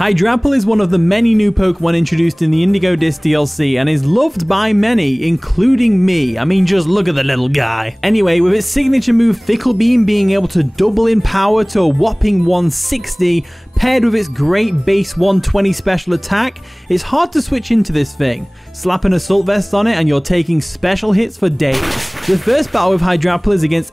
Hydrapple is one of the many new Pokemon introduced in the Indigo Disc DLC and is loved by many, including me. I mean, just look at the little guy. Anyway, with its signature move Fickle Beam being able to double in power to a whopping 160, paired with its great base 120 special attack, it's hard to switch into this thing. Slap an Assault Vest on it and you're taking special hits for days. The first battle with Hydrapple is against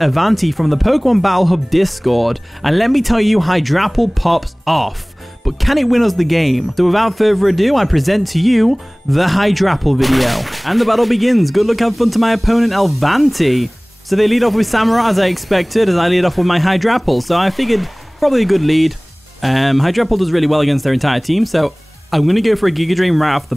Avanti from the Pokemon Battle Hub Discord, and let me tell you, Hydrapple pops off but can it win us the game? So without further ado, I present to you the Hydrapple video. And the battle begins. Good luck, have fun to my opponent, Elvanti. So they lead off with Samurott as I expected, as I lead off with my Hydrapple. So I figured probably a good lead. Um, Hydrapple does really well against their entire team, so I'm going to go for a Giga Drain right off the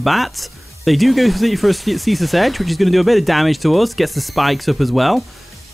bat. They do go for a Ceaseless Edge, which is going to do a bit of damage to us, gets the spikes up as well.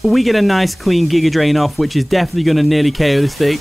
But we get a nice clean Giga Drain off, which is definitely going to nearly KO this thing.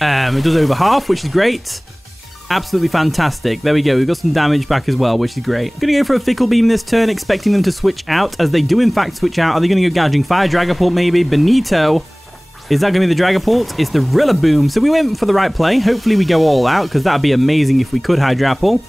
Um, it does over half, which is great. Absolutely fantastic. There we go. We've got some damage back as well, which is great. I'm going to go for a Fickle Beam this turn, expecting them to switch out, as they do in fact switch out. Are they going to go Gouging Fire, Dragapult maybe? Benito. Is that going to be the Dragapult? It's the Rillaboom. So we went for the right play. Hopefully we go all out, because that would be amazing if we could Hydrapple.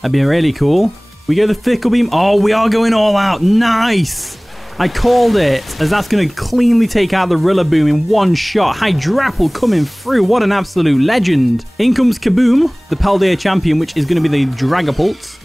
That'd be really cool. We go the Fickle Beam. Oh, we are going all out. Nice. I called it, as that's going to cleanly take out the Rillaboom in one shot. Hydrapple coming through. What an absolute legend. In comes Kaboom, the Paldea champion, which is going to be the Dragapult.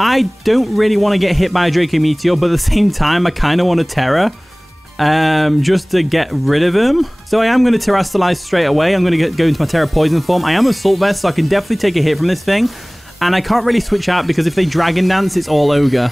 I don't really want to get hit by a Draco Meteor, but at the same time, I kind of want a Tera Um, just to get rid of him. So I am going to Terastallize straight away. I'm going to go into my Tera Poison form. I am Assault Vest, so I can definitely take a hit from this thing. And I can't really switch out because if they Dragon Dance, it's all Ogre.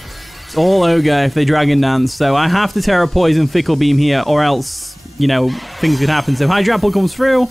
It's all Ogre if they Dragon Dance, so I have to Tera Poison Fickle Beam here, or else, you know, things could happen. So Hydrapple comes through.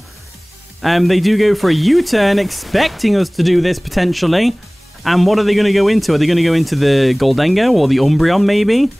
Um, they do go for a U-turn, expecting us to do this potentially. And what are they going to go into? Are they going to go into the Gholdengo or the Umbreon maybe?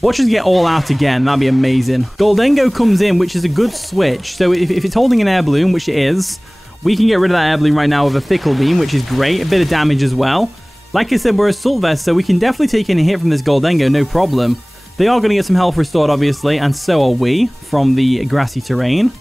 Watch us get all out again. That'd be amazing. Gholdengo comes in, which is a good switch. So if, if it's holding an air balloon, which it is, we can get rid of that air balloon right now with a Fickle Beam, which is great. A bit of damage as well. Like I said, we're Assault Vest, so we can definitely take any hit from this Gholdengo, no problem. They are going to get some health restored, obviously, and so are we from the grassy terrain.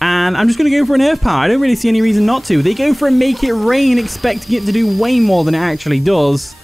And I'm just going to go for an Earth Power. I don't really see any reason not to. They go for a Make It Rain, expecting it to do way more than it actually does.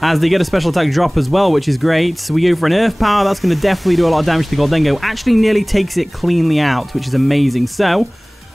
As they get a special attack drop as well, which is great. So we go for an Earth Power. That's going to definitely do a lot of damage to Gholdengo. Actually nearly takes it cleanly out, which is amazing. So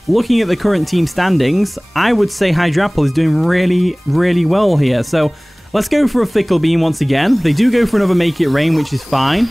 looking at the current team standings, I would say Hydrapple is doing really, really well here. So let's go for a Fickle Beam once again. They do go for another Make It Rain, which is fine.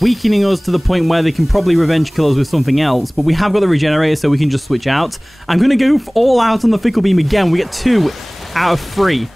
Weakening us to the point where they can probably revenge kill us with something else. But we have got the Regenerator, so we can just switch out. I'm going to go all out on the Fickle Beam again. We get two out of three.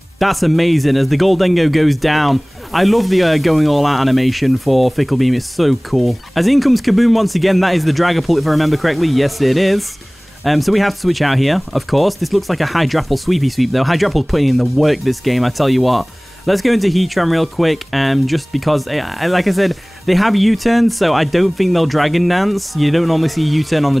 That's amazing as the Gholdengo goes down. I love the uh, going all out animation for Fickle Beam. It's so cool. As in comes Kaboom once again. That is the Dragapult if I remember correctly. Yes, it is. Um, so we have to switch out here, of course. This looks like a Hydrapple sweepy sweep though. Hydrapple's putting in the work this game, I tell you what. Let's go into Heatran real quick, um, just because, uh, like I said, they have U-turns, so I don't think they'll Dragon Dance. You don't normally see U-turn on the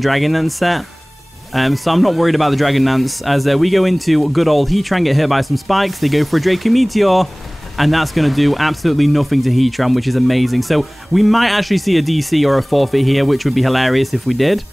Dragon Dance set. Um, so I'm not worried about the Dragon Dance, as uh, we go into good old Heatran, get hit by some spikes. They go for a Draco Meteor, and that's going to do absolutely nothing to Heatran, which is amazing. So we might actually see a DC or a forfeit here, which would be hilarious if we did.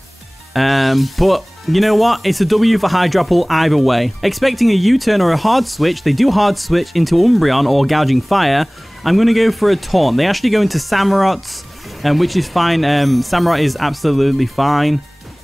Um, but you know what? It's a W for Hydrapple either way. Expecting a U-turn or a hard switch, they do hard switch into Umbreon or Gouging Fire. I'm going to go for a Taunt. They actually go into Samurott, um, which is fine. Um, Samurott is absolutely fine.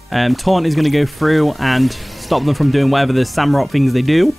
Um, Taunt is going to go through and stop them from doing whatever the Samurott things they do.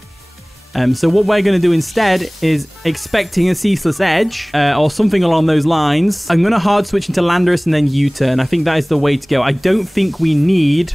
Um, so what we're going to do instead is expecting a ceaseless edge uh, or something along those lines. I'm going to hard switch into Landorus and then U-turn. I think that is the way to go. I don't think we need,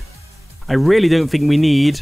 I really don't think we need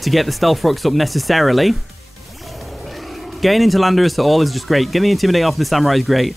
to get the Stealth Rocks up necessarily. Getting into Landorus at all is just great. Getting Intimidate off the Samurai is great.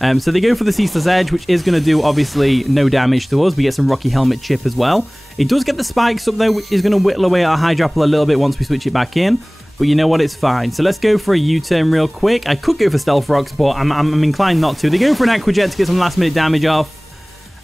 Um, so they go for the Ceaseless Edge, which is going to do, obviously, no damage to us. We get some Rocky Helmet chip as well. It does get the spikes up there, which is going to whittle away our Hydrapple a little bit once we switch it back in. But you know what? It's fine. So let's go for a U-turn real quick. I could go for Stealth Rocks, but I'm, I'm, I'm inclined not to. They go for an Aqua Jet to get some last-minute damage off.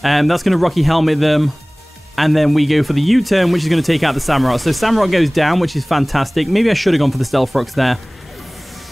Um, that's going to Rocky Helmet them. And then we go for the U-turn, which is going to take out the Samurott. So Samurott goes down, which is fantastic. Maybe I should have gone for the Stealth Rocks there.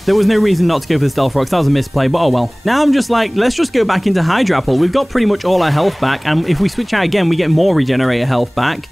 There was no reason not to go for the Stealth Rocks. That was a misplay, but oh well. Now I'm just like, let's just go back into Hydrapple. We've got pretty much all our health back, and if we switch out again, we get more Regenerator health back.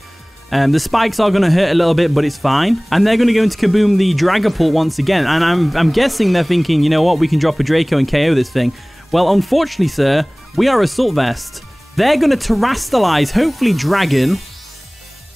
Um, the spikes are going to hurt a little bit, but it's fine. And they're going to go into Kaboom the Dragapult once again. And I'm, I'm guessing they're thinking, you know what, we can drop a Draco and KO this thing. Well, unfortunately, sir, we are Assault Vest. They're going to Terastallize, hopefully Dragon.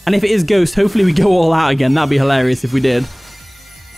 And if it is Ghost, hopefully we go all out again. That'd be hilarious if we did.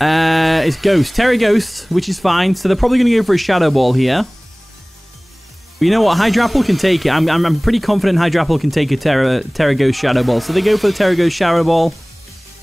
Uh, it's Ghost. Tera Ghost, which is fine. So they're probably going to go for a Shadow Ball here. You know what? Hydrapple can take it. I'm, I'm, pretty confident Hydrapple can take a Tera, Tera Ghost Shadow Ball. So they go for the Tera Ghost Shadow Ball.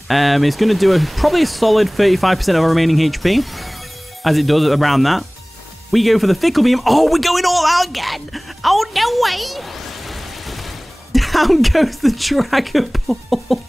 Um, it's going to do a probably a solid 35% of our remaining HP. As it does around that. We go for the Fickle Beam. Oh, we're going all out again. Oh, no way. Down goes the Dragapult.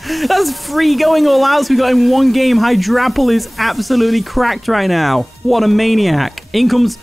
That's free going all out. So we got in one game. Hydrapple is absolutely cracked right now. What a maniac. In comes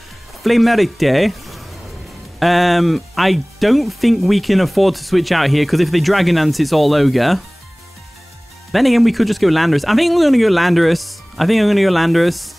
Flamerite. Um, I don't think we can afford to switch out here because if they Dragon Dance, it's all Ogre. Then again, we could just go Landorus. I think I'm going to go Landorus. I think I'm going to go Landorus.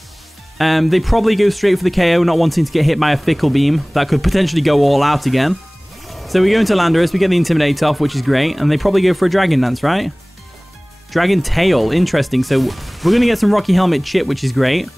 Um, they probably go straight for the KO, not wanting to get hit by a Fickle Beam. That could potentially go all out again. So we go into Landorus, we get the Intimidate off, which is great. And they probably go for a Dragon Dance, right? Dragon Tail, interesting. So we're going to get some Rocky Helmet Chip, which is great.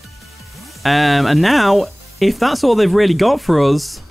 Um, and now, if that's all they've really got for us,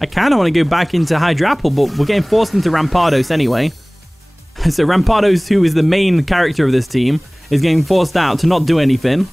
I kind of want to go back into Hydrapple, but we're getting forced into Rampardos anyway. so Rampardos, who is the main character of this team, is getting forced out to not do anything.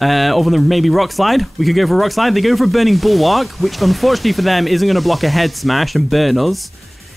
Uh, other than maybe Rock Slide. We could go for Rock Slide. They go for a Burning Bulwark, which unfortunately for them isn't going to block a Head Smash and burn us.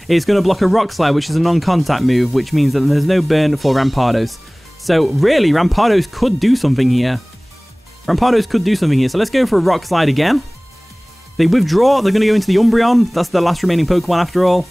It's going to block a Rock Slide, which is a non-contact move, which means that there's no burn for Rampardos. So really, Rampardos could do something here. Rampardos could do something here. So let's go for a Rock Slide again. They withdraw. They're going to go into the Umbreon. That's the last remaining Pokemon after all.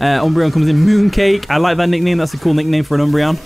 Uh, Umbreon comes in Mooncake. I like that nickname. That's a cool nickname for an Umbreon.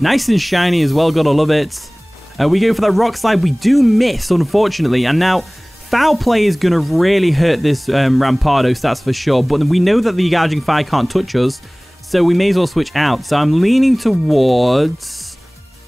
Nice and shiny as well. Gotta love it. Uh, we go for that rock slide. We do miss, unfortunately. And now, foul play is going to really hurt this um, Rampardos, that's for sure. But we know that the Gouging Fire can't touch us. So we may as well switch out. So I'm leaning towards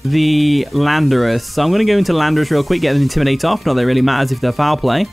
the Landorus. So I'm going to go into Landorus real quick, get an Intimidate off. Not that it really matters if they're foul play.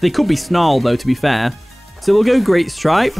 They could be Snarl, though, to be fair. So we'll go Great Stripe,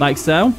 like so.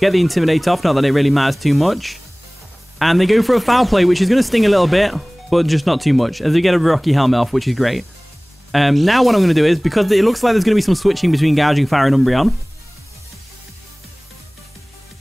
Get the Intimidate off, not that it really matters too much. And they go for a foul play, which is going to sting a little bit but just not too much. As they get a Rocky Helmet off, which is great. Um, now what I'm going to do is, because it looks like there's going to be some switching between Gouging Fire and Umbreon,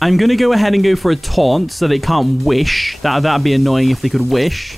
I'm going to go ahead and go for a Taunt so they can't Wish. That, that'd be annoying if they could Wish.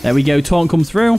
There we go. Taunt comes through.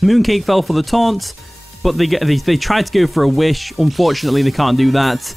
Mooncake fell for the Taunt, but they, they, they tried to go for a Wish. Unfortunately, they can't do that.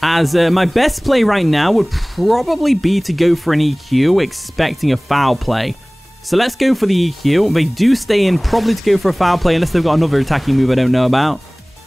As uh, my best play right now would probably be to go for an EQ, expecting a foul play. So let's go for the EQ. They do stay in probably to go for a foul play unless they've got another attacking move I don't know about.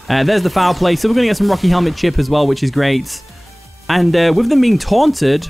Uh, there's the foul play. So we're going to get some Rocky Helmet chip as well, which is great. And uh, with them being taunted,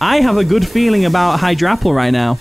I have a good feeling about Hydrapple right now.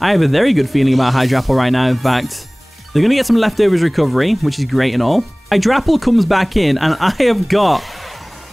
I have a very good feeling about Hydrapple right now, in fact. They're going to get some leftovers recovery, which is great and all. Hydrapple comes back in, and I have got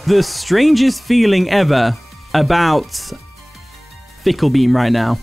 the strangest feeling ever about Fickle Beam right now.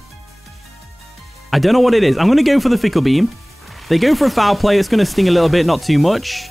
I don't know what it is. I'm going to go for the Fickle Beam. They go for a foul play. It's going to sting a little bit, not too much.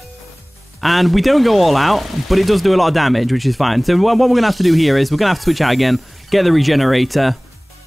And we don't go all out, but it does do a lot of damage, which is fine. So what we're going to have to do here is we're going to have to switch out again, get the Regenerator,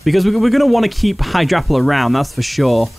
because we're going to want to keep Hydrapple around, that's for sure.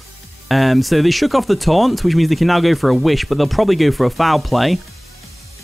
Um, so they shook off the Taunt, which means they can now go for a Wish, but they'll probably go for a foul play.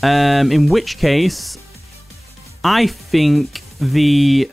Um, in which case, I think the...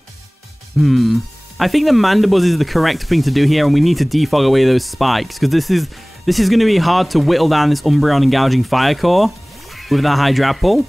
Hmm... I think the Mandibuzz is the correct thing to do here, and we need to defog away those spikes, because this is this is going to be hard to whittle down this Umbreon and Gouging Fire Core with that Hydrapple.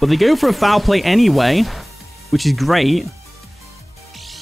But they go for a foul play anyway, which is great.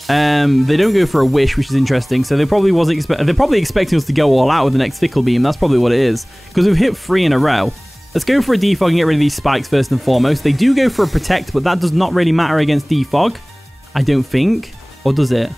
Um, they don't go for a wish, which is interesting. So they probably wasn't expect they're probably expecting us to go all out with the next Fickle Beam. That's probably what it is. Because we've hit three in a row. Let's go for a defog and get rid of these spikes first and foremost. They do go for a protect, but that does not really matter against defog. I don't think. Or does it?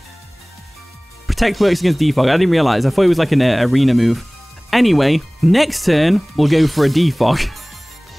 Protect works against defog. I didn't realize. I thought it was like an uh, arena move. Anyway, next turn, we'll go for a defog.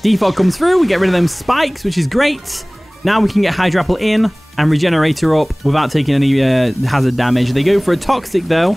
defog comes through. We get rid of them spikes, which is great. Now we can get Hydrapple in and Regenerator up without taking any uh, hazard damage. They go for a Toxic, though,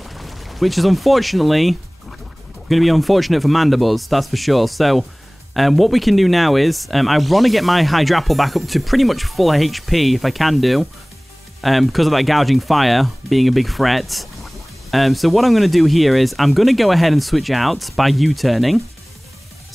which is unfortunately going to be unfortunate for Mandibuzz, that's for sure. So Um, what we can do now is, um, I want to get my Hydrapple back up to pretty much full HP if I can do. Um, because of that gouging fire being a big threat. Um, so what I'm going to do here is I'm going to go ahead and switch out by U-turning.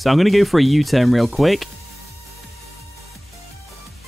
So I'm going to go for a U-turn real quick.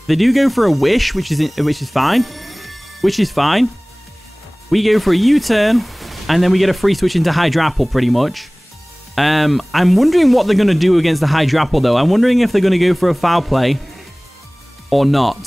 They do go for a wish, which is which is fine. Which is fine. We go for a U-turn, and then we get a free switch into Hydrapple pretty much. Um, I'm wondering what they're going to do against the Hydrapple, though. I'm wondering if they're going to go for a foul play or not.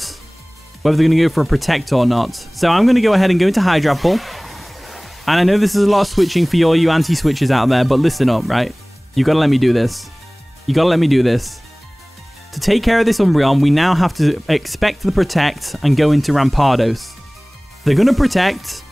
Whether they're going to go for a protect or not. So I'm going to go ahead and go into Hydrapple. And I know this is a lot of switching for all you anti-switches out there, but listen up, right? You've got to let me do this. You got to let me do this. To take care of this Umbreon, we now have to expect the protect and go into Rampardos. They're to protect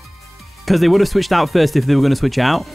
because they would have switched out first if they were to switch out.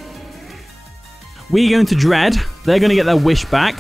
We're going to Dread. They're to get their Wish back,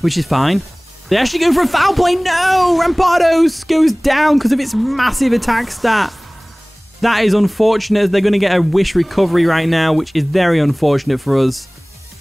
which is fine. They actually go for a foul play. No! Rampardos goes down because of its massive attack stat. That is unfortunate. They're going to get a Wish recovery right now, which is very unfortunate for us.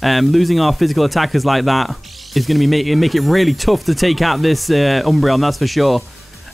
Um, losing our physical attackers like that is going to be make, make it really tough to take out this uh, Umbreon, that's for sure.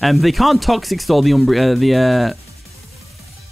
Um, they can't Toxic Store the Umbreon, uh, the uh,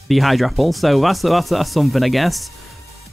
the Hydrapple, so that's, that's, that's something, I guess.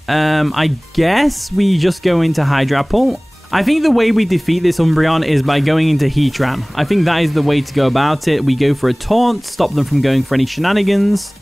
Um, I guess we just go into Hydrapple. I think the way we defeat this Umbreon is by going into Heatran. I think that is the way to go about it. We go for a Taunt, stop them from going for any shenanigans.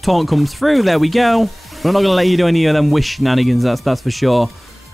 Taunt comes through, there we go. We're not going to let you do any of them wish shenanigans, that's, that's for sure.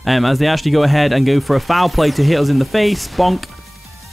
Um, as they actually go ahead and go for a foul play to hit us in the face. Bonk.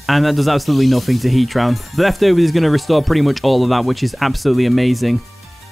And that does absolutely nothing to Heatran. The leftovers is going to restore pretty much all of that, which is absolutely amazing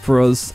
for us.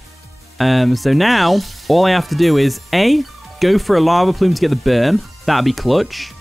Um, so now, all I have to do is A, go for a Lava Plume to get the burn. That'd be clutch.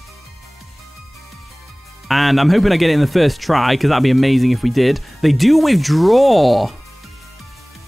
And I'm hoping I get it in the first try, because that'd be amazing if we did. They do withdraw.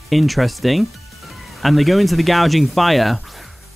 Interesting. And they go into the Gouging Fire.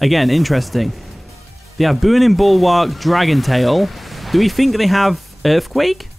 Again, interesting. They have Burning Bulwark, Dragon Tail. Do we think they have Earthquake?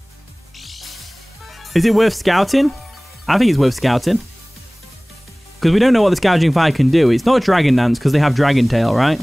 Is it worth scouting? I think it's worth scouting. Because we don't know what the Gouging Fire can do. It's not Dragon Dance because they have Dragon Tail, right?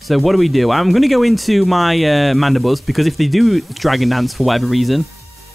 So what do we do? I'm going to go into my uh, Mandibuzz because if they do Dragon Dance for whatever reason,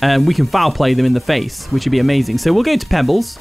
um, we can foul play them in the face, which would be amazing. So we'll go to Pebbles.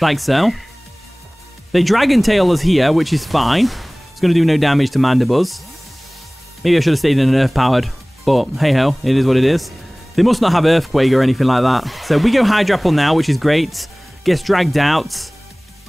Like so. They Dragon Tail us here, which is fine. It's going to do no damage to Mandibuzz. Maybe I should have stayed in an Earth Powered, but hey ho, it is what it is. They must not have Earthquake or anything like that. So we go Hydrapple now, which is great gets dragged out.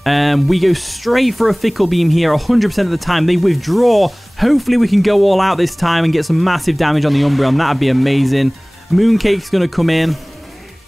Um, we go straight for a Fickle Beam here 100% of the time. They withdraw. Hopefully we can go all out this time and get some massive damage on the Umbreon. That'd be amazing. Mooncake's going to come in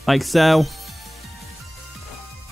like so.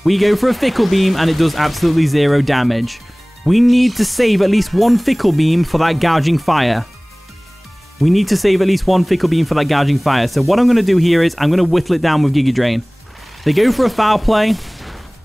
We go for a Fickle Beam and it does absolutely zero damage. We need to save at least one Fickle Beam for that Gouging Fire. We need to save at least one Fickle Beam for that Gouging Fire. So what I'm going to do here is I'm going to whittle it down with Giga Drain. They go for a foul play.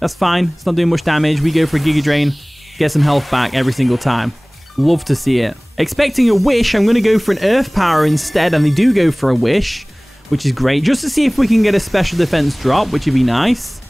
That's fine. It's not doing much damage. We go for a Giga Drain, get some health back every single time. Love to see it. Expecting a Wish, I'm going to go for an Earth Power instead, and they do go for a Wish, which is great. Just to see if we can get a Special Defense drop, which would be nice.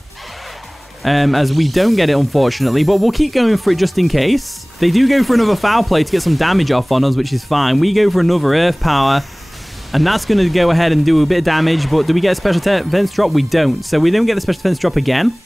Um, as we don't get it, unfortunately, but we'll keep going for it just in case. They do go for another Foul Play to get some damage off on us, which is fine. We go for another Earth Power, and that's going to go ahead and do a bit of damage, but do we get a Special Defense drop? We don't. So we don't get the Special Defense drop again.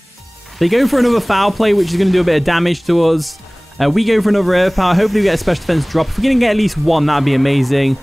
They go for another foul play, which is going to do a bit of damage to us. Uh, we go for another Earth power. Hopefully we get a special defense drop. If we can get at least one, that'd be amazing.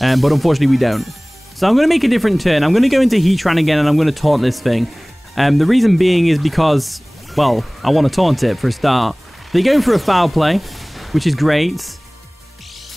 Um, but unfortunately we don't. So I'm going to make a different turn. I'm going to go into Heatran again and I'm going to taunt this thing. Um, the reason being is because, well, I want to taunt it for a start. They go for a foul play, which is great.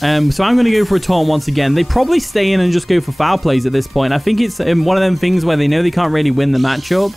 Um, so I'm going to go for a taunt once again. They probably stay in and just go for foul plays at this point. I think it's um, one of them things where they know they can't really win the matchup.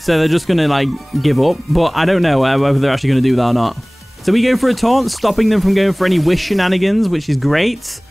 So they're just going to, like, give up. But I don't know whether they're actually going to do that or not. So we go for a taunt, stopping them from going for any wish shenanigans, which is great.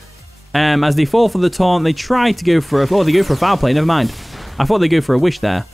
Um, as they fall for the taunt, they try to go for a... Oh, they go for a foul play. Never mind. I thought they'd go for a wish there.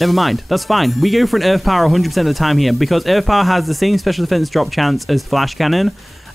Never mind. That's fine. We go for an Earth Power 100% of the time here because Earth Power has the same special defense drop chance as Flash Cannon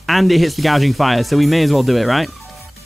and it hits the Gouging Fire, so we may as well do it, right?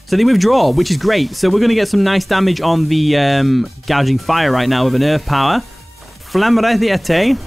So they withdraw, which is great. So we're going to get some nice damage on the um, Gouging Fire right now with an Earth Power. Flamariete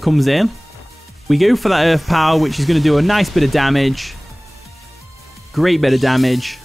comes in. We go for that Earth Power, which is going to do a nice bit of damage. Great bit of damage.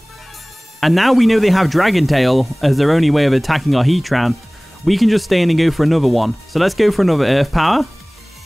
And now we know they have Dragon Tail as their only way of attacking our Heatran. We can just stay in and go for another one. So let's go for another Earth Power.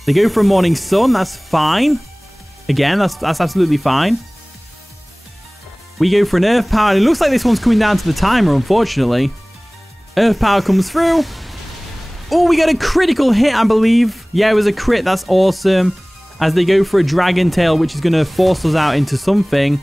They go for a Morning Sun. That's fine. Again, that's, that's absolutely fine. We go for an Earth Power. It looks like this one's coming down to the timer, unfortunately. Earth Power comes through. Oh, we got a critical hit, I believe. Yeah, it was a crit. That's awesome. As they go for a Dragon Tail, which is going to force us out into something.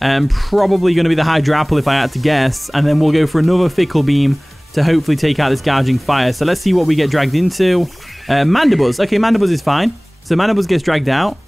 Um, probably going to be the Hydrapple if I had to guess. And then we'll go for another Fickle Beam to hopefully take out this Gouging Fire. So let's see what we get dragged into. Uh, Mandibuzz. Okay, Mandibuzz is fine. So Mandibuzz gets dragged out.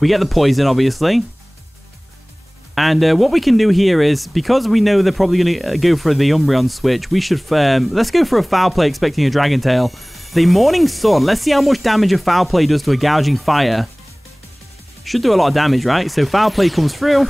We get the Poison, obviously. And uh, what we can do here is, because we know they're probably going to uh, go for the Umbreon switch, we should... Um, let's go for a Foul Play expecting a Dragon Tail. The Morning Sun. Let's see how much damage a Foul Play does to a Gouging Fire. Should do a lot of damage, right? So Foul Play comes through.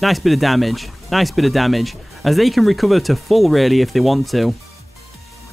Nice bit of damage. Nice bit of damage. As they can recover to full, really, if they want to.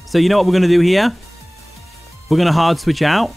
So you know what we're going to do here? We're going to hard switch out.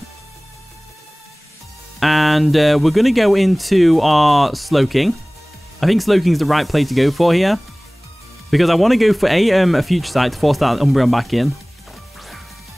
And uh, we're going to go into our Slowking. I think Slowking is the right play to go for here. Because I want to go for a, um, a Future Sight to force that Umbreon back in.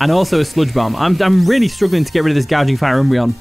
And also a Sludge Bomb. I'm, I'm really struggling to get rid of this Gouging Fire Umbreon.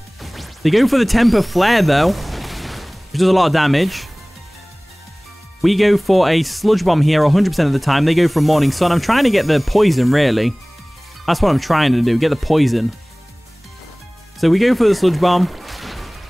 They go for the Temper Flare though. Which does a lot of damage. We go for a Sludge Bomb here 100% of the time. They go for Morning Sun. I'm trying to get the Poison really. That's what I'm trying to do. Get the Poison. So we go for the Sludge Bomb.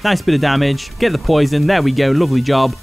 Nice bit of damage. Get the Poison. There we go. Lovely job.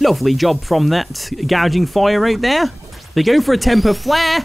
Lovely job from that gouging fire right there. They go for a temper flare,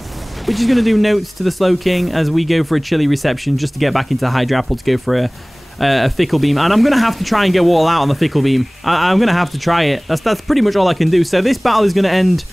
which is going to do notes to the Slowking as we go for a chilly reception just to get back into Hydrapple to go for a, a fickle beam. And I'm going to have to try and get all out on the fickle beam. I, am going to have to try it. That's, that's pretty much all I can do. So this battle is going to end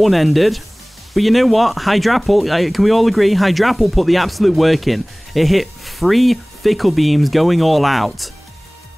unended. But you know what? Hydrapple, can we all agree? Hydrapple put the absolute work in. It hit three fickle beams going all out.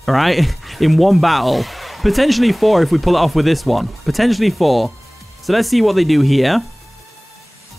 All right? In one battle. Potentially four if we pull it off with this one. Potentially four. So let's see what they do here.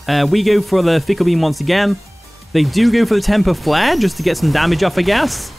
Uh, we go for the Fickle Beam once again. They do go for the Temper Flare just to get some damage off, I guess.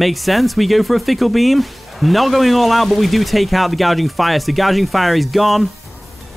Makes sense. We go for a Fickle Beam. Not going all out, but we do take out the Gouging Fire. So Gouging Fire is gone,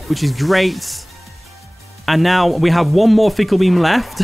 which is great. And now we have one more Fickle Beam left,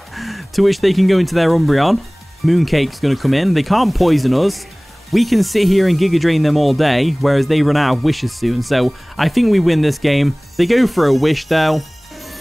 to which they can go into their Umbreon. Mooncake's going to come in. They can't poison us. We can sit here and Giga Drain them all day, whereas they run out of wishes soon. So I think we win this game. They go for a wish, though.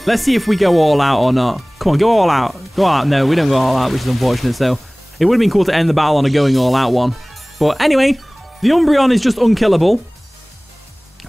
Let's see if we go all out or not. Come on, go all out. Go out. No, we don't go all out, which is unfortunate. So it would have been cool to end the battle on a going all out one. But anyway, the Umbreon is just unkillable.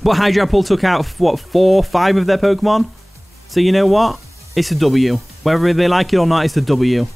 But Hydrapple took out, what, four, five of their Pokemon? So you know what? It's a W. Whether they like it or not, it's a W.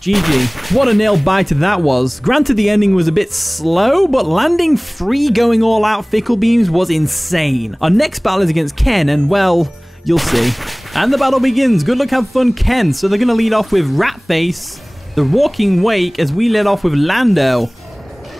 GG. What a nail biter that was. Granted, the ending was a bit slow, but landing three going all out Fickle Beams was insane. Our next battle is against Ken, and well, you'll see. And the battle begins. Good luck, have fun, Ken. So they're going to lead off with Ratface, the Walking Wake, as we lead off with Lando.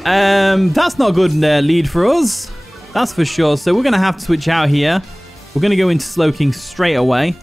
Um, that's not a good uh, lead for us. That's for sure. So we're going to have to switch out here. We're going to go into Slowking straight away.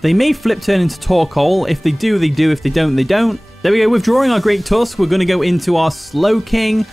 They may flip turn into Torkoal. If they do, they do. If they don't, they don't. There we go, withdrawing our Great Tusk, we're going to go into our Slowking.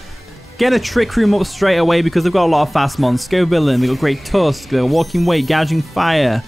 Get a Trick Room up straight away because they've got a lot of fast mons. Scovillain, they've got Great Tusk, they're Walking Wake, Gouging Fire.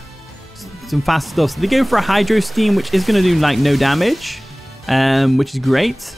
Some fast stuff. So they go for a Hydro Steam, which is going to do like no damage, um, which is great.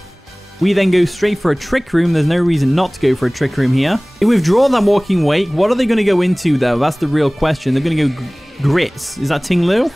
We then go straight for a Trick Room. There's no reason not to go for a Trick Room here. They withdraw that Walking Wake. What are they going to go into, though? That's the real question. They're going to go Grits. Is that Ting Lu?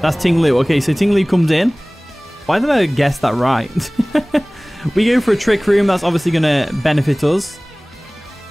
That's Ting Lu. Okay, so Ting Lu comes in. Why did I guess that right? we go for a trick room. That's obviously going to benefit us.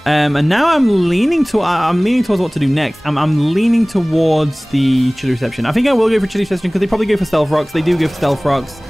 Um, and now I'm leaning to I'm leaning towards what to do next. I'm, I'm leaning towards the chilly reception. I think I will go for chilly reception because they probably go for stealth rocks. They do go for stealth rocks.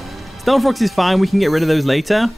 Rocks is fine. We can get rid of those later.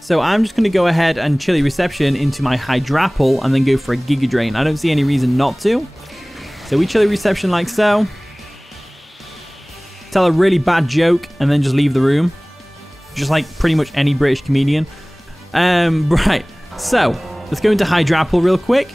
So I'm just going to go ahead and chilly reception into my Hydrapple and then go for a Giga Drain. I don't see any reason not to. So we chilly reception like so tell a really bad joke, and then just leave the room. Just like pretty much any British comedian. Um, right, so let's go into Hydrapple real quick.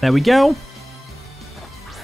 There we go.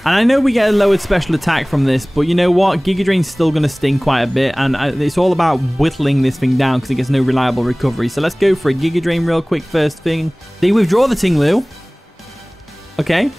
And I know we get a lowered special attack from this, but you know what? Giga Drain's still going to sting quite a bit, and uh, it's all about whittling this thing down because it gets no reliable recovery. So let's go for a Giga Drain real quick first thing. They withdraw the Tinglu. Okay.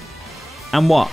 And what?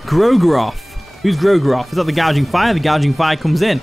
Grogroth. Who's Grogroth? Is that the Gouging Fire? The Gouging Fire comes in.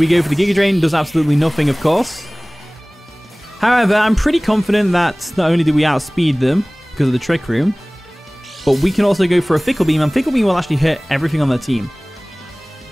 We go for the Giga Drain. Does absolutely nothing, of course. However, I'm pretty confident that not only do we outspeed them because of the Trick Room, but we can also go for a Fickle Beam, and Fickle Beam will actually hit everything on their team.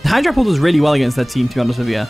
The Hydrapple does really well against their team, to be honest with you.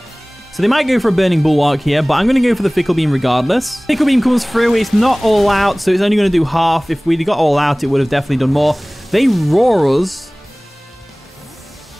So they might go for a Burning Bulwark here, but I'm going to go for the Fickle Beam regardless. Fickle Beam comes through. It's not all out, so it's only going to do half. If we'd got all out, it would have definitely done more. They roar us.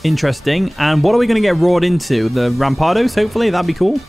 Interesting. And what are we going to get roared into? The Rampardos, hopefully? That'd be cool.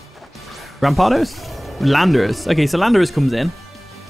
Rampardos? Landorus. Okay, so Landorus comes in.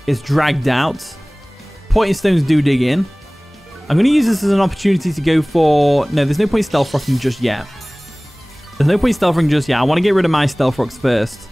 It's dragged out. Pointed Stones do dig in. I'm going to use this as an opportunity to go for... No, there's no point Stealth Rocking just yet. There's no point Stealth Rocking just yet. I want to get rid of my Stealth Rocks first.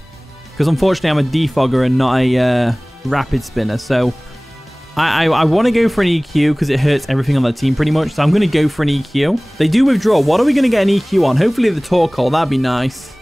Because unfortunately, I'm a Defogger and not a uh, Rapid Spinner. So I, I, I want to go for an EQ because it hurts everything on the team pretty much. So I'm going to go for an EQ. They do withdraw. What are we going to get an EQ on? Hopefully the Torkoal. That'd be nice.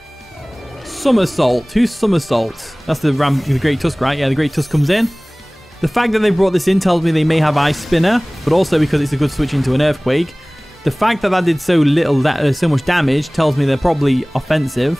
Somersault. Who's Somersault? That's the Ram, the Great Tusk, right? Yeah, the Great Tusk comes in. The fact that they brought this in tells me they may have Ice Spinner, but also because it's a good switch into an Earthquake. The fact that that did so little, that uh, so much damage, tells me they're probably offensive,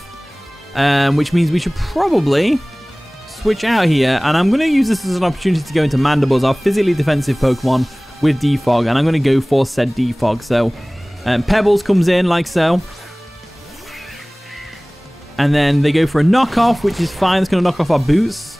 um, which means we should probably switch out here. And I'm going to use this as an opportunity to go into Mandibuzz, our physically defensive Pokemon, with Defog, and I'm going to go for said Defog. So um, Pebbles comes in like so. And then they go for a knockoff, which is fine. It's going to knock off our boots.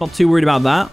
Not too worried about that.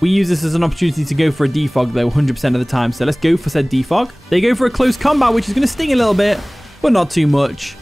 We use this as an opportunity to go for a defog though 100% of the time. So let's go for said defog. They go for a close combat which is going to sting a little bit but not too much.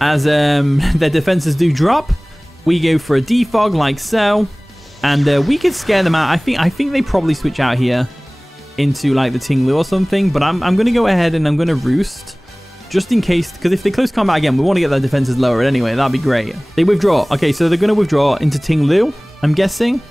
As um, their defenses do drop. We go for a defog like so. And uh, we could scare them out. I think I think they probably switch out here into like the Ting-Lu or something. But I'm, I'm going to go ahead and I'm going to roost. Just in case, because if they close combat again, we want to get their defenses lower anyway. That'd be great. They withdraw. Okay, so they're going to withdraw into Ting-Lu, I'm guessing.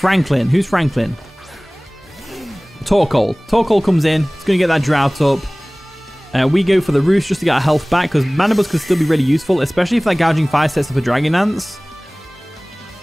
Franklin. Who's Franklin? Torkoal. Torkoal comes in. It's going to get that drought up. Uh, we go for the Roost just to get our health back because Mandibuzz could still be really useful, especially if that Gouging Fire sets up a Dragon Dance.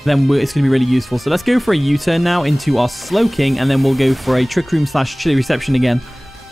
Then it's going to be really useful. So let's go for a U-turn now into our Slowking, and then we'll go for a Trick Room slash Chilly Reception again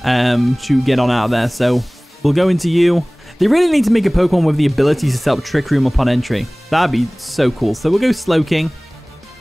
um, to get on out of there. So we'll go into you. They really need to make a Pokemon with the ability to set up Trick Room upon entry. That'd be so cool. So we'll go Slowking,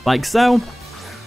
like so.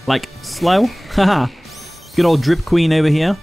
Like, slow. Haha. Good old Drip Queen over here.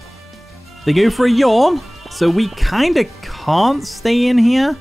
They go for a yawn. So we kind of can't stay in here.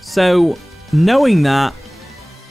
So, knowing that,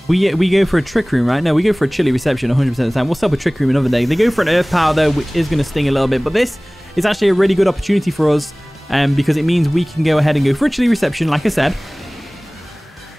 we we go for a Trick Room, right? No, we go for a Chilly Reception 100% of the time. We'll set up a Trick Room another day. They go for an Earth Power, though, which is going to sting a little bit. But this is actually a really good opportunity for us um, because it means we can go ahead and go for a Chilly Reception, like I said.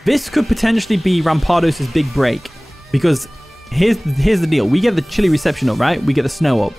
This could potentially be Rampardos' big break because here's here's the deal. We get the chilly reception up, right? We get the snow up.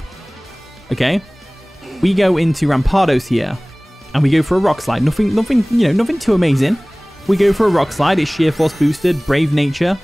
Okay? We go into Rampardos here. And we go for a rock slide. Nothing nothing, you know, nothing too amazing. We go for a rock slide. It's sheer force boosted, brave nature,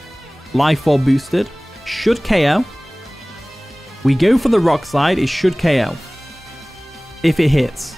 life orb boosted. Should KO. We go for the rock slide. It should KO. If it hits.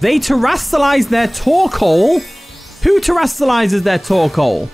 They terastallize their Torkoal? Who terastallizes their Torkoal?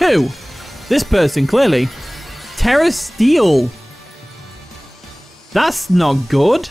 Who? This person, clearly. Tera Steel. That's not good.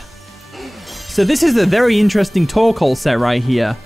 So this is a very interesting Torkoal set right here.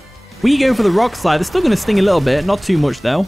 We go for the Rock Slide. They're still going to sting a little bit. Not too much, though.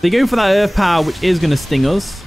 They go for that Earth Power, which is going to sting us.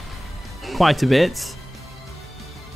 Quite a bit.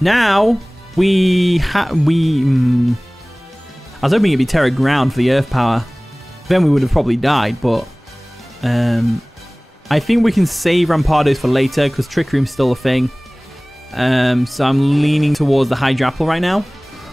Now, we... ha we. Mm, I was hoping it'd be Tera Ground for the Earth Power. Then we would have probably died, but... Um, I think we can save Rampardos for later because Trick Room's still a thing. Um, so I'm leaning towards the Hydrapple right now.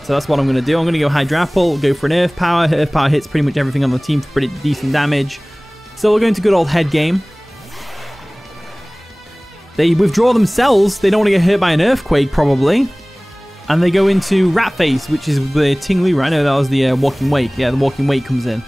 So that's what I'm going to do. I'm going to go Hydrapple, go for an Earth Power. Earth Power hits pretty much everything on the team for pretty decent damage. So we're going to good old head game. They withdraw themselves. They don't want to get hurt by an Earthquake, probably. And they go into Rat Face, which is the Ting-Lu, right? No, that was the uh, Walking Wake. Yeah, the Walking Wake comes in.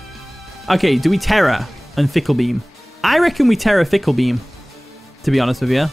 Okay, do we Tera and Fickle Beam? I reckon we Tera Fickle Beam, to be honest with you.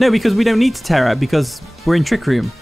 No, because we don't need to Tera because we're in Trick Room.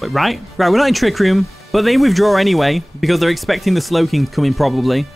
Wait, right? Right, we're not in Trick Room, but they withdraw anyway because they're expecting the Slowking to come in probably.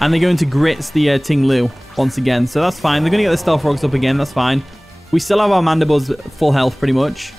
And they're going to Grits the uh, Ting-Lu once again, so that's fine. They're going to get the Stealth Rocks up again, that's fine. We still have our Mandibuzz full health pretty much.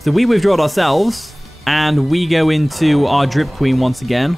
So we withdraw ourselves and we go into our Drip Queen once again.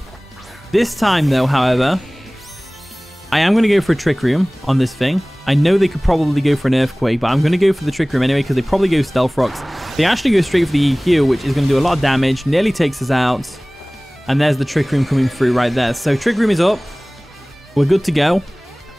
This time though, however, I am going to go for a Trick Room on this thing. I know they could probably go for an Earthquake, but I'm going to go for the Trick Room anyway because they probably go Stealth Rocks. They actually go straight for the EQ, which is going to do a lot of damage. Nearly takes us out. And there's the Trick Room coming through right there. So Trick Room is up. We're good to go.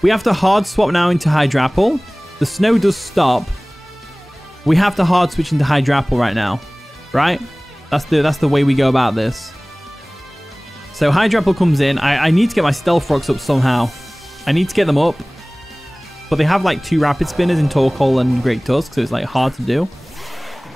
We have to hard swap now into Hydrapple. The snow does stop. We have to hard switch into Hydrapple right now. Right? That's the that's the way we go about this. So Hydrapple comes in. I, I need to get my Stealth Rocks up somehow. I need to get them up. But they have like two Rapid Spinners in Torkoal and Great Tusk, so it's like hard to do.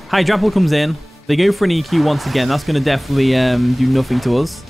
Hydrapple comes in. They go for an EQ once again. That's going to definitely um, do nothing to us.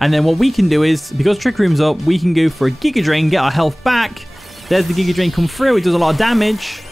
And then what we can do is, because Trick Room's up, we can go for a Giga Drain, get our health back. There's the Giga Drain come through. It does a lot of damage.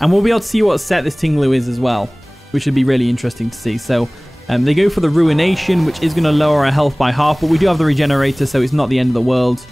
And we'll be able to see what set this Ting-Lu is as well, which would be really interesting to see. So um, they go for the Ruination, which is going to lower our health by half, but we do have the Regenerator, so it's not the end of the world.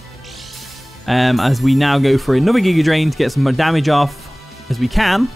Um, as we now go for another Giga Drain to get some more damage off as we can.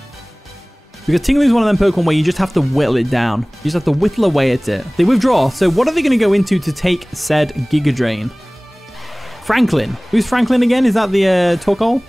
Because Ting-Lu is one of them Pokemon where you just have to whittle it down. You just have to whittle away at it. They withdraw. So what are they going to go into to take said Giga Drain? Franklin. Who's Franklin again? Is that the uh, Torkoal?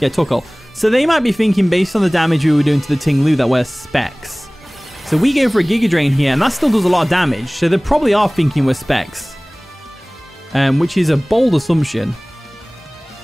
Yeah, Torkoal. So they might be thinking based on the damage we were doing to the Ting-Lu that we're Specs. So we go for a Giga Drain here, and that still does a lot of damage. So they probably are thinking we're Specs. Um, which is a bold assumption.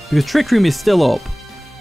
Because Trick Room is still up.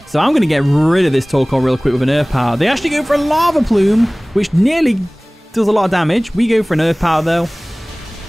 So I'm going to get rid of this Torkoal real quick with an Earth Power. They actually go for a Lava Plume, which nearly does a lot of damage. We go for an Earth Power, though.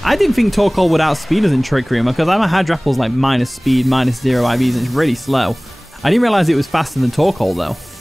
I didn't think Torkoal would outspeed us in Trick Room, because I'm a Hydrapple's like minus speed, minus zero IVs, and it's really slow. I didn't realize it was faster than Torkoal, though.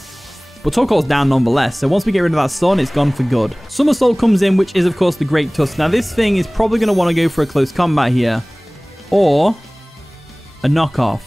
But Torkoal's down nonetheless, so once we get rid of that Sun, it's gone for good. Somersault comes in, which is, of course, the Great Tusk. Now, this thing is probably going to want to go for a close combat here. Or a knockoff.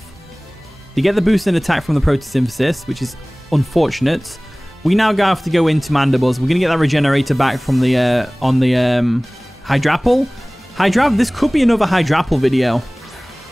You get the boost in attack from the Photosynthesis, which is unfortunate. We now have to go into Mandibuzz. We're going to get that Regenerator back from the uh, on the um, Hydrapple. Hydrap, this could be another Hydrapple video.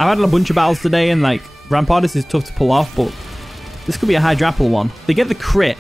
I've had a bunch of battles today, and like Rampardos is tough to pull off, but this could be a Hydrapple one. They get the crit.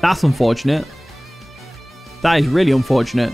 That's unfortunate. That is really unfortunate.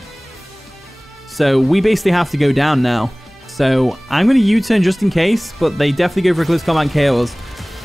So we basically have to go down now. So I'm going to U-turn just in case, but they definitely go for a close combat KOs.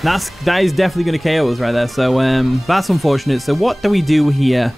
That's, that is definitely going to KO us right there. So um, that's unfortunate. So what do we do here?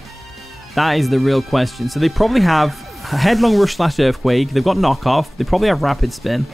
That is the real question. So they probably have Headlong Rush slash Earthquake. They've got Knockoff. They probably have Rapid Spin.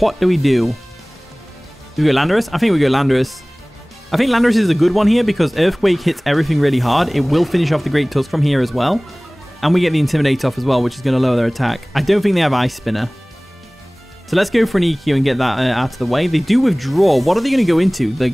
What do we do? Do we go Landorus? I think we go Landorus. I think Landorus is a good one here because Earthquake hits everything really hard. It will finish off the Great Tusk from here as well. And we get the Intimidate off as well, which is going to lower their attack. I don't think they have Ice Spinner. So let's go for an EQ and get that uh, out of the way. They do withdraw. What are they going to go into? The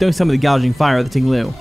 Don't tell me the Gouging Fire of the Ting-Lu.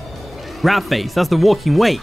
Rat Face. That's the Walking Wake.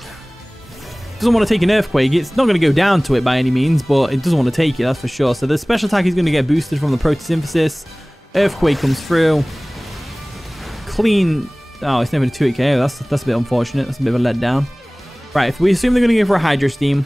Doesn't want to take an Earthquake. It's not going to go down to it by any means, but it doesn't want to take it, that's for sure. So the special attack is going to get boosted from the Photosynthesis. Earthquake comes through. Clean. Oh, it's never a 2 KO. That's, that's a bit unfortunate. That's a bit of a letdown. Right, if we assume they're going to go for a Hydro Steam,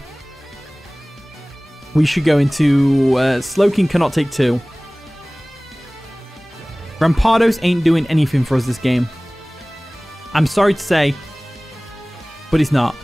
we should go into uh, Slowking cannot take two. Rampardos ain't doing anything for us this game. I'm sorry to say, but it's not.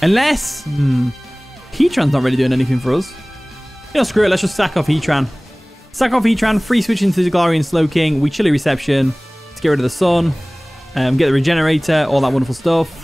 Unless, hmm, Heatran's not really doing anything for us. You know, screw it, let's just sack off Heatran. Sack off Heatran, free switch into the Galarian Slowking, we chilly reception, to get rid of the sun, um, get the regenerator, all that wonderful stuff.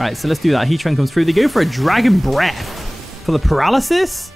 Right, so let's do that. Heatran comes through. They go for a Dragon Breath for the paralysis.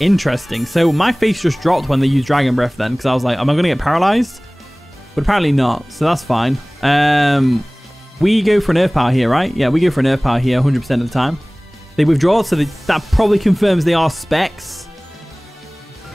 Interesting. So my face just dropped when they used Dragon Breath then because I was like, am I going to get paralyzed? But apparently not, so that's fine. Um, we go for an Earth Power here, right? Yeah, we go for an Earth Power here 100% of the time. They withdraw, so they, that probably confirms they are Specs.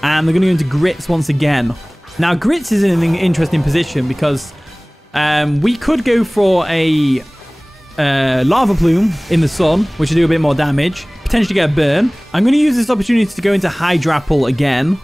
And they're going to go into Grits once again. Now, Grits is in an interesting position because um, we could go for a uh, Lava Plume in the sun, which will do a bit more damage. Potentially get a burn. I'm going to use this opportunity to go into Hydrapple again.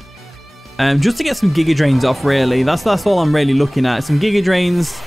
Um, just to get some Giga Drains off, really. That's, that's all I'm really looking at. Some Giga Drains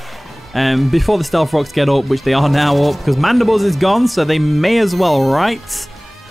um, before the Stealth Rocks get up, which they are now up, because Mandibuzz is gone, so they may as well, right?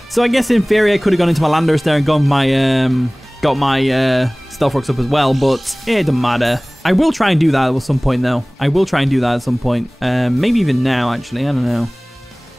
So I guess in theory I could have gone into my Landorus there and gone my, um, got my uh, Stealth Rocks up as well, but it doesn't matter. I will try and do that at some point, though. I will try and do that at some point. Um, maybe even now, actually. I don't know.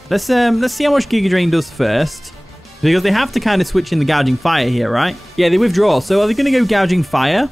Let's um, let's see how much Giga Drain does first. Because they have to kind of switch in the Gouging Fire here, right? Yeah, they withdraw. So are they going to go Gouging Fire?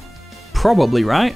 Probably, right?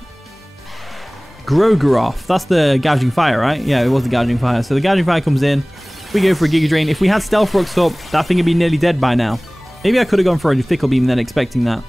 Grogeroth. That's the Gouging Fire, right? Yeah, it was the Gouging Fire. So the Gouging Fire comes in. We go for a Giga Drain. If we had Stealth Rocks up, that thing would be nearly dead by now. Maybe I could have gone for a Fickle Beam then expecting that.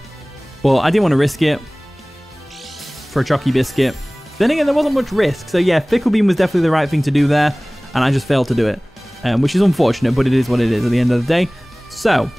Well, I didn't want to risk it for a Chalky Biscuit. Then again, there wasn't much risk. So yeah, Fickle Beam was definitely the right thing to do there. And I just failed to do it. Um, which is unfortunate, but it is what it is at the end of the day. So,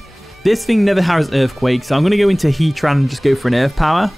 this thing never has Earthquake. So I'm going to go into Heatran and just go for an Earth Power.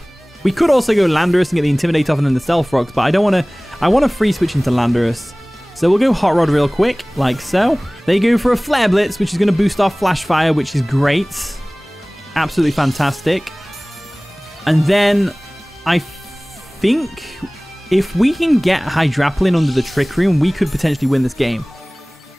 We could also go Landorus and get the Intimidate off and then the Stealth Rocks. But I don't want to... I want to free switch into Landorus. So we'll go Hot Rod real quick, like so. They go for a Flare Blitz, which is going to boost our Flash Fire, which is great. Absolutely fantastic. And then I think if we can get Hydrapple under the Trick Room, we could potentially win this game.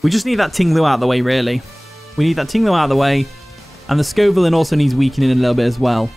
We just need that Ting-Lu out of the way, really. We need that Ting-Lu out of the way. And the Scovillain also needs weakening a little bit as well.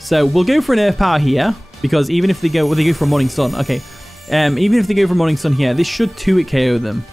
So we'll go for an Earth Power here. Because even if they go... Well, they go for a Morning Sun. Okay. Um, even if they go for Morning Sun here, this should 2-hit KO them.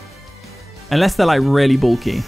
Unless they're like really bulky.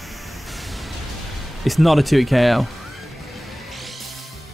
It's not a 2-hit KO.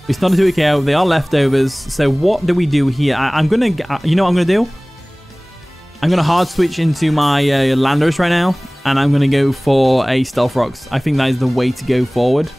It's not a 2-hit KO. They are leftovers. So what do we do here? I, am going to... You know what I'm going to do? I'm going to hard switch into my uh, Landorus right now. And I'm going to go for a Stealth Rocks. I think that is the way to go forward.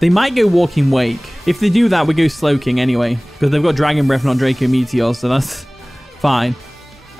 They might go Walking Wake. If they do that, we go Slowking anyway. Because they've got Dragon Breath, not Draco Meteor. So that's fine.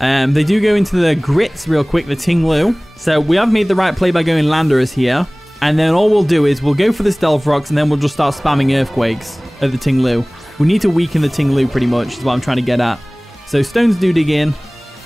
Um, they do go into the grits real quick, the Ting-Lu. So we have made the right play by going Landorus here. And then all we'll do is we'll go for the Stealth Rocks and then we'll just start spamming Earthquakes at the Ting-Lu. We need to weaken the Ting-Lu pretty much is what I'm trying to get at. So Stones do dig in,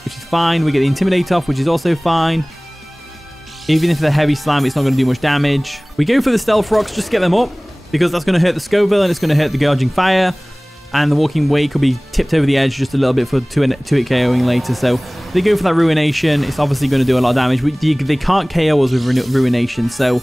which is fine. We get the Intimidate off, which is also fine. Even if they're Heavy Slam, it's not going to do much damage. We go for the Stealth Rocks, just to get them up. Because that's going to hurt the Scoville and it's going to hurt the Gouging Fire and the Walking Wake could be tipped over the edge just a little bit for 2 it KOing later. So they go for that Ruination. It's obviously going to do a lot of damage. We, they can't KO us with Ruination, so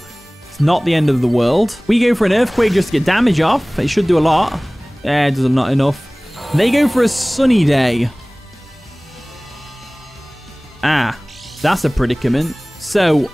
it's not the end of the world. We go for an Earthquake just to get damage off. It should do a lot. Eh, does not enough. They go for a Sunny Day. Ah, that's a predicament. So,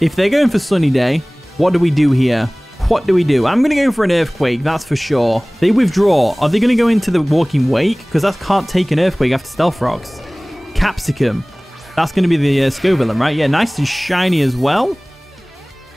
if they're going for Sunny Day, what do we do here? What do we do? I'm going to go for an Earthquake, that's for sure. They withdraw. Are they going to go into the Walking Wake? Because that can't take an Earthquake after Stealth Rocks. Capsicum. That's going to be the uh, Scovillain, right? Yeah, nice and shiny as well.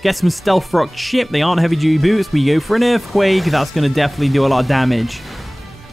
Get some Stealth Rock chip. They aren't heavy duty boots. We go for an Earthquake. That's going to definitely do a lot of damage.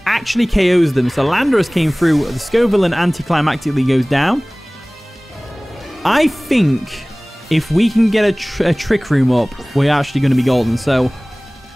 Actually KOs them. So Landorus came through. The Scovillain anticlimactically goes down. I think if we can get a, tr a trick room up, we're actually going to be golden. So,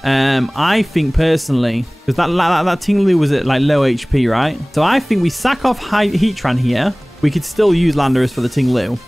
um, I think personally, because that, that, that Ting-Lu was at like low HP, right? So I think we sack off high Heatran here. We could still use Landorus for the Ting-Lu.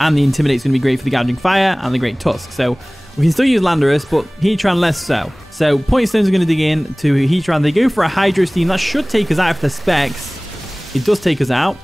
And the Intimidate's going to be great for the Gouging Fire and the Great Tusk. So we can still use Landorus, but Heatran less so. So Point Stones are going to dig in to Heatran. They go for a Hydro Steam. That should take us out of the specs. It does take us out.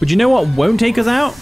But you know what won't take us out?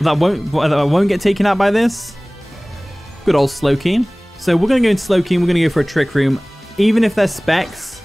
That won't that won't get taken out by this. Good old Slowking. So we're going to go into Slowking. We're going to go for a Trick Room. Even if they're specs,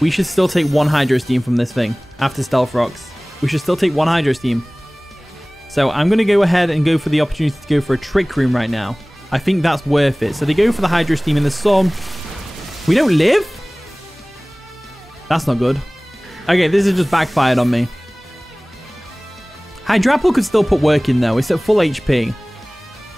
we should still take one Hydro Steam from this thing after Stealth Rocks. We should still take one Hydro Steam. So I'm going to go ahead and go for the opportunity to go for a Trick Room right now. I think that's worth it. So they go for the Hydro Steam in the Sun. We don't live? That's not good. Okay, this has just backfired on me. Hydrapple could still put work in though. It's at full HP.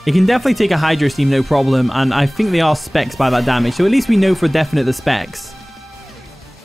It can definitely take a Hydro Steam, no problem, and I think they are specs by that damage, so at least we know for definite the specs.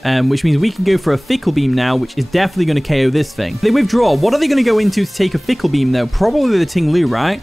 Um, which means we can go for a Fickle Beam now, which is definitely going to KO this thing. They withdraw. What are they going to go into to take a Fickle Beam, though? Probably the Ting-Lu, right?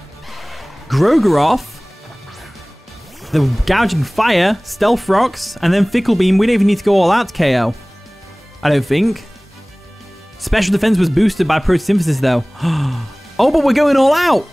Grogeroth. The Gouging Fire, Stealth Rocks, and then Fickle Beam. We don't even need to go all out to KO. I don't think. Special defense was boosted by photosynthesis though. oh, but we're going all out.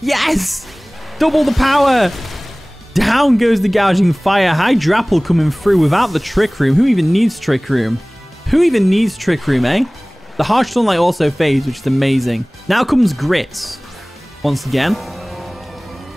Yes! Double the power. Down goes the gouging fire. Hydrapple coming through without the trick room. Who even needs trick room? Who even needs trick room, eh? The harsh sunlight also fades, which is amazing. Now comes grits. Once again.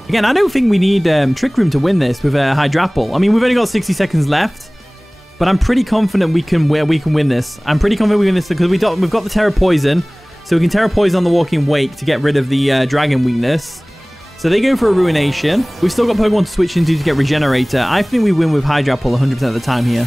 Again, I don't think we need um, trick room to win this with a uh, Hydrapple. I mean, we've only got 60 seconds left. But I'm pretty confident we can we can win this. I'm pretty confident we win this because we got, we've got the Tera Poison. So we can Tera Poison on the Walking Wake to get rid of the uh, Dragon weakness. So they go for a Ruination. We've still got Pokemon to switch into to get Regenerator. I think we win with Hydrapple 100% of the time here.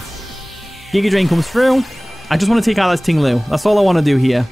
Giga Drain comes through. I just want to take out this Ting-Lu. That's all I want to do here.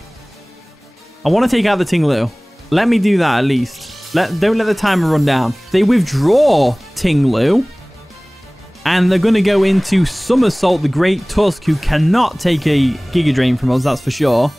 I want to take out the Ting-Lu. Let me do that at least. Let, don't let the timer run down. They withdraw Ting-Lu. And they're going to go into Somersault the Great Tusk, who cannot take a Giga Drain from us, that's for sure.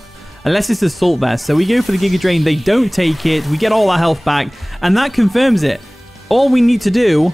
Unless it's Assault Vest. So we go for the Giga Drain. They don't take it. We get all our health back. And that confirms it. All we need to do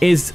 is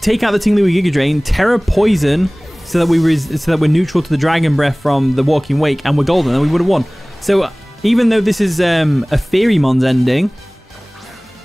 take out the Ting-Lu Giga Drain, Tera Poison, so that we so that we're neutral to the Dragon Breath from the Walking Wake, and we're golden, and we would have won. So even though this is um, a Pheromones ending,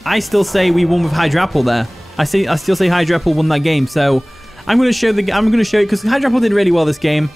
I still say we won with Hydrapple there. I say I still say Hydrapple won that game. So I'm going to show the I'm going to show it because Hydrapple did really well this game.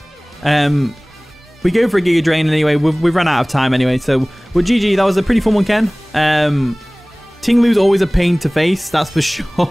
Um, we go for a Giga Drain anyway. We've, we've run out of time anyway. So well, GG. That was a pretty fun one, Ken. Um, Ting-Lu's always a pain to face, that's for sure.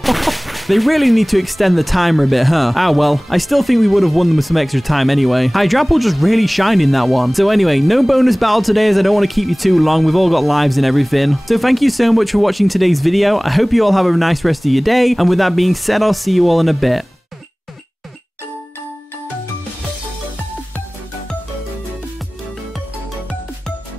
they really need to extend the timer a bit, huh? Ah, well, I still think we would have won them with some extra time anyway. Hydrapple just really shined in that one. So anyway, no bonus battle today as I don't want to keep you too long. We've all got lives and everything. So thank you so much for watching today's video. I hope you all have a nice rest of your day. And with that being said, I'll see you all in a bit.